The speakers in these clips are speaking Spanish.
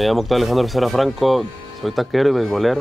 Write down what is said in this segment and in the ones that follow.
Me llamo Octavio Alejandro Becerra Franco, soy taquero y beisbolero.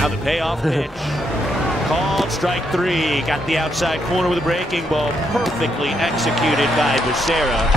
Now the payoff pitch. Called strike three. Got the outside corner with a breaking ball. Perfectly executed by Becerra.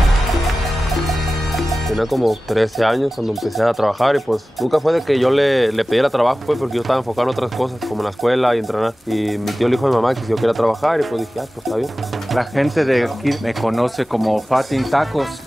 Tenía como 13 años cuando empecé a trabajar y pues nunca fue de que yo le, le pidiera trabajo, pues porque yo estaba enfocado en otras cosas, como en la escuela y entrenar. Y mi tío le dijo a mi mamá que si yo quería trabajar y pues dije, ah, pues está bien. La gente de aquí me conoce como Fatin Tacos.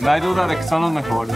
No hay duda de que son los mejores.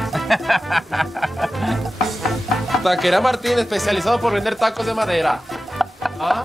Taquera Martín, especializado por vender tacos de madera.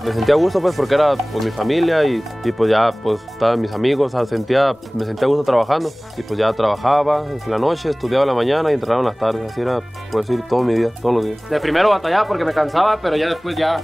Me sentía a gusto pues porque era pues mi familia y, y, pues ya pues estaban mis amigos, o sea, sentía, me sentía a gusto trabajando y pues ya trabajaba en la noche, estudiaba en la mañana y entrenaba en las tardes, así era por decir todo mi día, todos los días. De primero batallaba porque me cansaba, pero ya después ya,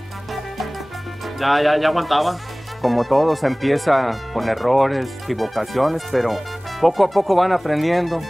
ya, ya, ya aguantaba. Como todos empieza con errores, equivocaciones, pero poco a poco van aprendiendo.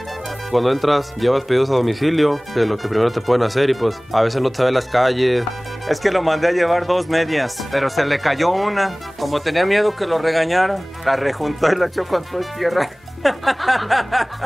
Cuando entras, llevas pedidos a domicilio, que es lo que primero te pueden hacer y pues a veces no te ves las calles, es que lo mandé a llevar dos medias, pero se le cayó una. Como tenía miedo que lo regañara, la rejuntó y la echó con toda tierra.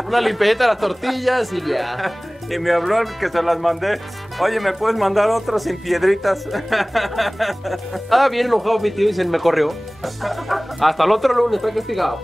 Una limpieza de las tortillas y ya. Y me habló el que se las mandé. Oye, ¿me puedes mandar otro sin piedritas? Ah, bien enojado mi tío y se me corrió. Hasta el otro lunes está castigado.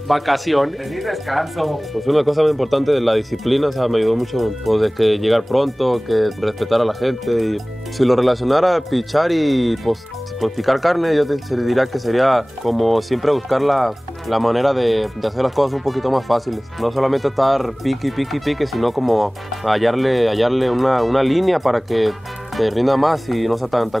Vacaciones. Pedí descanso. Pues una cosa muy importante de la disciplina, o sea, me ayudó mucho pues de que llegar pronto, que respetar a la gente y si lo relacionara a pichar y pues, pues picar carne, yo te, diría que sería como siempre buscar la, la manera de, hacer las cosas un poquito más fáciles. No solamente estar pique, pique, pique, sino como hallarle, hallarle una, una línea para que te rinda más y no sea tan, tan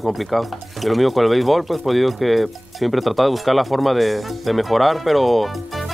complicado. Y lo mismo con el béisbol, pues, pues digo que siempre tratar de buscar la forma de, de mejorar, pero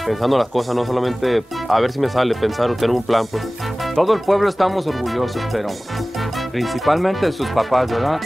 pensando las cosas, no solamente a ver si me sale, pensar o tener un plan, pues. Todo el pueblo estamos orgullosos, pero principalmente sus papás, ¿verdad?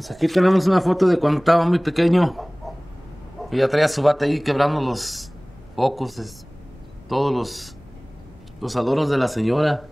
Pues aquí tenemos una foto de cuando estaba muy pequeño. Y ya traía su bate ahí quebrando los focos, todos los, los adornos de la señora.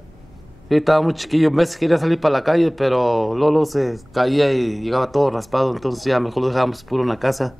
Sí, estaba muy chiquillo, en vez quería salir para la calle, pero Lolo se caía y llegaba todo raspado, entonces ya mejor lo dejábamos puro en la casa.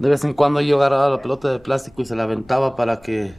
De vez en cuando yo agarraba la pelota de plástico y se la aventaba para que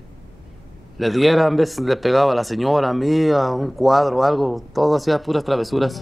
le diera, en vez le pegaba a la señora, a mí, a un cuadro algo, todo hacía puras travesuras.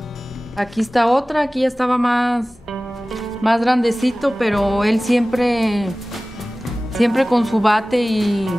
Aquí está otra, aquí ya estaba más, más grandecito, pero él siempre, siempre con su bate y,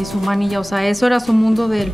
y su manilla, o sea, eso era su mundo de él.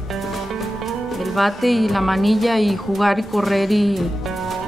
El bate y la manilla y jugar y correr y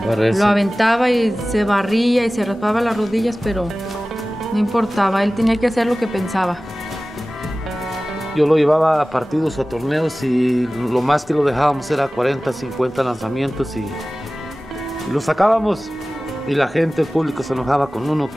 Barrerse. lo aventaba y se barría y se raspaba las rodillas, pero no importaba, él tenía que hacer lo que pensaba. Yo lo llevaba a partidos a torneos y lo más que lo dejábamos era 40, 50 lanzamientos y lo sacábamos. Y la gente, el público se enojaba con uno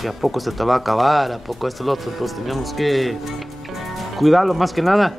que, a poco se te va a acabar, a poco esto, lo otro. Entonces teníamos que cuidarlo más que nada.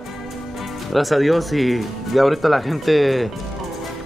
Gracias a Dios y, y ahorita la gente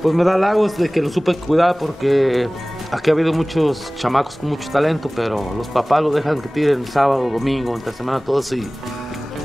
pues me da halagos de que lo supe cuidar porque aquí ha habido muchos chamacos con mucho talento, pero los papás lo dejan que tiren sábado, domingo, entre semana, todos y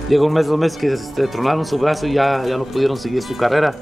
llega un mes, dos meses que tronaron su brazo y ya, ya no pudieron seguir su carrera.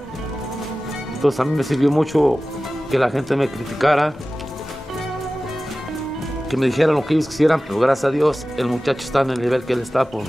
Entonces a mí me sirvió mucho que la gente me criticara, que me dijeran lo que ellos quisieran, pero gracias a Dios el muchacho está en el nivel que él está por,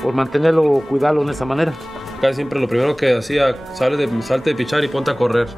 por mantenerlo, cuidarlo de esa manera. Casi siempre lo primero que hacía, sale de, salte de pichar y ponte a correr.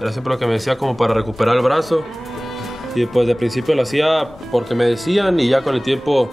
Era siempre lo que me decía como para recuperar el brazo. Y pues de principio lo hacía porque me decían y ya con el tiempo,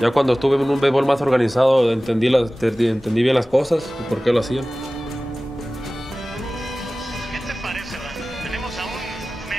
ya cuando estuve en un béisbol más organizado, entendí, las, entendí bien las cosas y por qué lo hacían.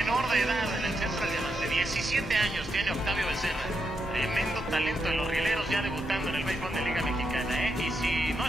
Menor de edad en el Central Diamante. 17 años tiene Octavio Becerra. Tremendo talento en los rieleros, ya debutando en el béisbol de Liga Mexicana. Y si no.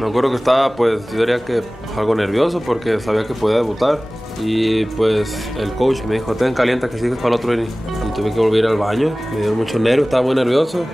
Me acuerdo que estaba, pues, yo diría que algo nervioso porque sabía que podía debutar. Y pues el coach me dijo, ten calienta que sigues para el otro inning. Y tuve que volver al baño, me dio mucho nervio, estaba muy nervioso.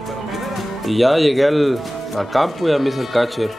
Y ya llegué al, al campo y ya me hice el catcher.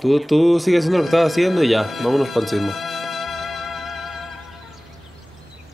Tú, tú sigues haciendo lo que estás haciendo y ya, vámonos para encima.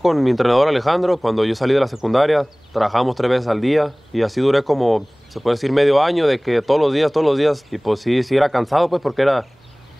Con mi entrenador Alejandro, cuando yo salí de la secundaria, trabajamos tres veces al día y así duré como, se puede decir, medio año de que todos los días, todos los días, y pues sí, sí era cansado pues porque era,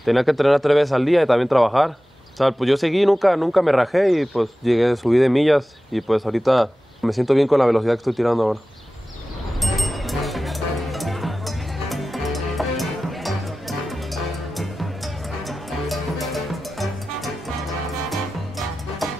tenía que entrenar tres veces al día y también trabajar. O sea, pues yo seguí, nunca, nunca me rajé y pues llegué, subí de millas y pues ahorita me siento bien con la velocidad que estoy tirando ahora.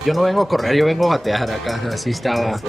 Yo no vengo a correr, yo vengo a batear acá, así estaba.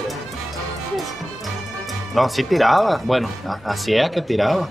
No, sí tiraba, bueno, así era que tiraba.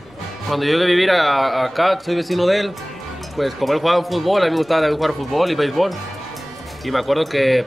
Cuando yo llegué a vivir a- acá, soy vecino de él, pues como él jugaba fútbol, a mí me gustaba también jugar fútbol y béisbol. Y me acuerdo que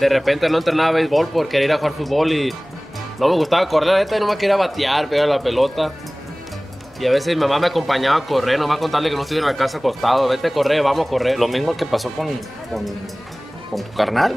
de repente no entrenaba béisbol por querer ir a jugar fútbol y no me gustaba correr, la neta, y no me quería batear, pegar la pelota. Y a veces mi mamá me acompañaba a correr, nomás contarle que no estuviera en la casa acostado, vete a correr, vamos a correr. Lo mismo que pasó con, con, con tu carnal,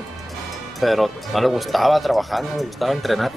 pero no le gustaba trabajar, no le gustaba entrenar.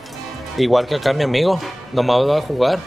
Igual que acá mi amigo, nomás va a jugar,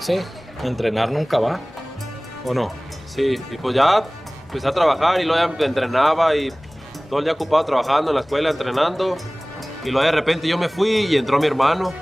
sí, entrenar nunca va, ¿o no? Sí, y pues ya empecé a trabajar y luego entrenaba y todo el día ocupado trabajando en la escuela, entrenando. Y luego de repente yo me fui y entró mi hermano.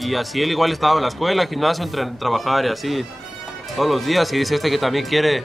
Y así él igual estaba en la escuela, gimnasio, entre- trabajar y así todos los días. Y dice este que también quiere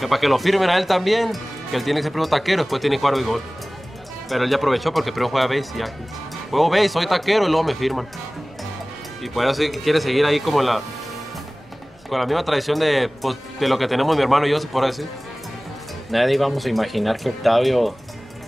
que para que lo firmen a él también, que él tiene que ser primero taquero, después tiene que jugar béisbol. Pero él ya aprovechó porque primero juega base y ya. Juego base, soy taquero y luego me firman. Y por eso quiere seguir ahí como la, con la misma tradición de, pues, lo que tenemos mi hermano y yo, se podrá decir. Nadie íbamos a imaginar que Octavio,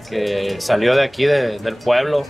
que salió de aquí, de- del pueblo,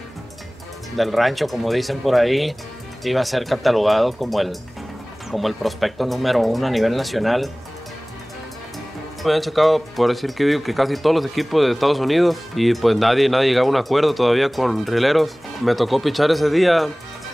del rancho, como dicen por ahí, iba a ser catalogado como el, como el prospecto número uno a nivel nacional. Me han checado por decir que digo que casi todos los equipos de Estados Unidos y pues nadie, nadie llegaba a un acuerdo todavía con rieleros. Me tocó pichar ese día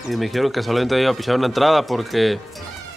y me dijeron que solamente iba a pichar una entrada porque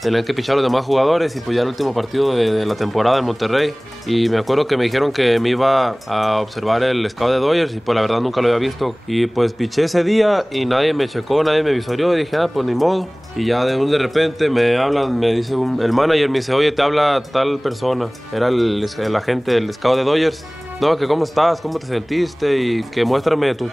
tenían que pichar los demás jugadores y pues ya el último partido de, de la temporada en Monterrey. Y me acuerdo que me dijeron que me iba a observar el scout de Dodgers y pues la verdad nunca lo había visto. Y pues piché ese día y nadie me checó, nadie me visorió y dije, ah, pues ni modo. Y ya de un de repente me hablan, me dice un- el manager, me dice, oye, te habla tal persona. Era el, el agente, el scout de Dodgers. No, que cómo estás, cómo te sentiste y que muéstrame tus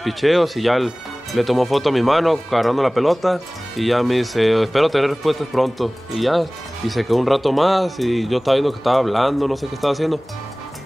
picheos y ya le tomó foto a mi mano agarrando la pelota y ya me dice, espero tener respuestas pronto. Y ya, y se quedó un rato más y yo estaba viendo que estaba hablando, no sé qué estaba haciendo.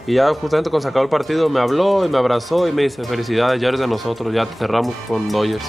Y ya justamente cuando se acabó el partido me habló y me abrazó y me dice, felicidades, ya eres de nosotros, ya te cerramos con Dodgers.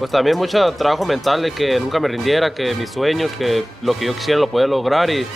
Pues también mucho trabajo mental de que nunca me rindiera, que mis sueños, que lo que yo quisiera lo podía lograr y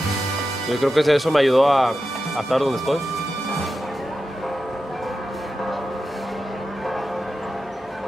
yo creo que eso me ayudó a, a estar donde estoy.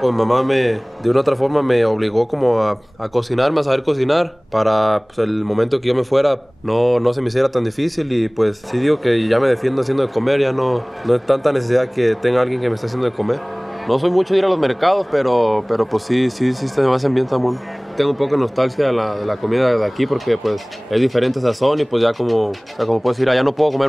Pues mamá me, de una otra forma, me obligó como a, a cocinarme, a saber cocinar, para pues, el momento que yo me fuera no, no se me hiciera tan difícil y pues sí digo que ya me defiendo haciendo de comer, ya no, no es tanta necesidad que tenga alguien que me esté haciendo de comer. No soy mucho de ir a los mercados, pero, pero pues sí, sí, sí se me hacen bien Samuel. Tengo un poco de nostalgia de la, de la comida de aquí porque pues es diferente sazón y pues ya como, o sea, como puedes decir, allá no puedo comer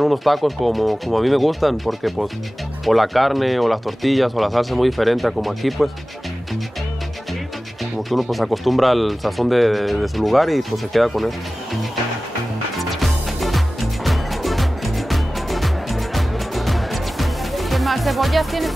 unos tacos como, como a mí me gustan porque pues o la carne o las tortillas o la salsa es muy diferente a como aquí pues como que uno pues acostumbra al sazón de, de- de su lugar y pues se queda con eso. ¿Qué más cebollas tienes?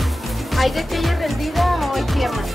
¿Hay de aquella rendida o hay piernas?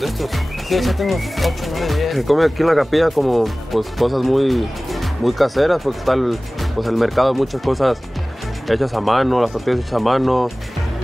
¿De estos? Sí, ya tengo 8, 9, 10. Se come aquí en la capilla como pues cosas muy, muy caseras porque está el, pues, el mercado muchas cosas hechas a mano, las tortillas hechas a mano.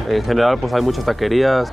En general pues hay muchas taquerías.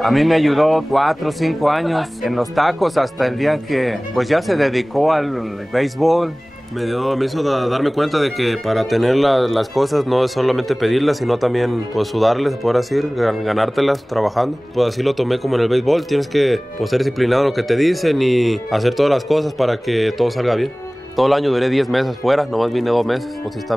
A mí me ayudó cuatro o cinco años en los tacos hasta el día que pues ya se dedicó al béisbol. Me, dio, me hizo da- darme cuenta de que para tener la- las cosas no es solamente pedirlas, sino también pues sudarles, puede decir, gan- ganártelas trabajando. Pues así lo tomé como en el béisbol, tienes que pues, ser disciplinado en lo que te dicen y hacer todas las cosas para que todo salga bien. Todo el año duré 10 meses fuera, nomás vine dos meses. Pues sí está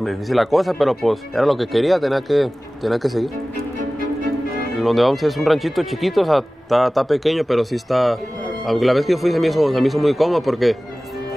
difícil la cosa, pero pues era lo que quería, tenía que, tenía que seguir. Donde vamos es un ranchito chiquito, o sea, está, está pequeño, pero sí está... La vez que yo fui se me hizo, se me hizo muy cómodo porque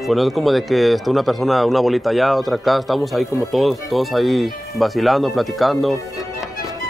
pues no es como de que está una persona, una bolita allá, otra acá, estamos ahí como todos, todos ahí vacilando, platicando.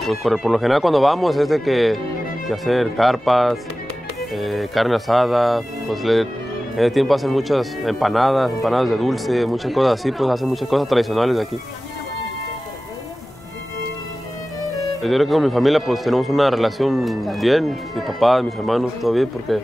Pues por, lo general cuando vamos es de que, que hacer carpas, eh, carne asada, pues le, en el tiempo hacen muchas empanadas, empanadas de dulce, muchas cosas así, pues hacen muchas cosas tradicionales de aquí. Yo creo que con mi familia pues tenemos una relación bien, mi papá, mis hermanos, todo bien, porque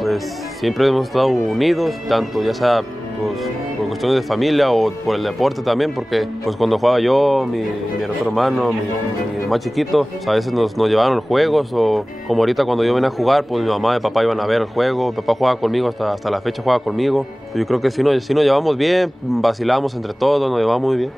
pues siempre hemos estado unidos, tanto ya sea pues, por cuestiones de familia o por el deporte también, porque pues cuando jugaba yo, mi, mi otro hermano, mi, mi más chiquito, pues, a veces nos, nos llevaban los juegos o como ahorita cuando yo venía a jugar, pues mi mamá y papá iban a ver el juego, mi papá jugaba conmigo, hasta, hasta la fecha juega conmigo. Yo creo que sí nos, sí nos llevamos bien, vacilamos entre todos, nos llevamos muy bien.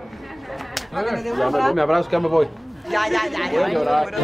Ya me voy, me abrazo, que ya me voy. Ya, ya, ya, Voy a llorar.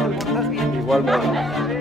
Igualmente.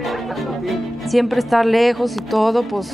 Siempre estar lejos y todo, pues,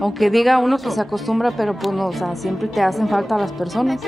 aunque diga uno que se acostumbra, pero pues no, o sea, siempre te hacen falta las personas.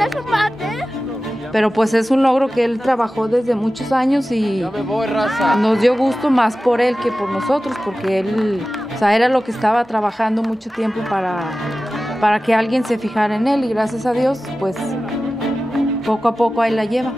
Pero pues es un logro que él trabajó desde muchos años y nos dio gusto más por él que por nosotros, porque él, o sea, era lo que estaba trabajando mucho tiempo para, para que alguien se fijara en él y gracias a Dios, pues poco a poco ahí la lleva.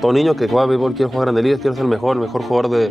Todo niño que juega béisbol, quiero jugar Grandes Ligas, quiero ser el mejor, el mejor jugador de,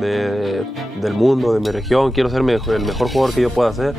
de- del mundo, de mi región, quiero ser el mejor jugador que yo pueda ser.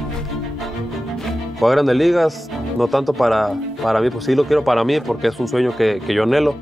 Jugar Grandes Ligas, no tanto para, para mí, pues sí lo quiero para mí porque es un sueño que, que yo anhelo,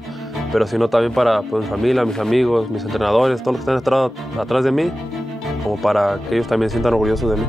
pero sino también para pues, mi familia, mis amigos, mis entrenadores, todos los que están atrás, atrás de mí, como para que ellos también sientan orgullosos de mí.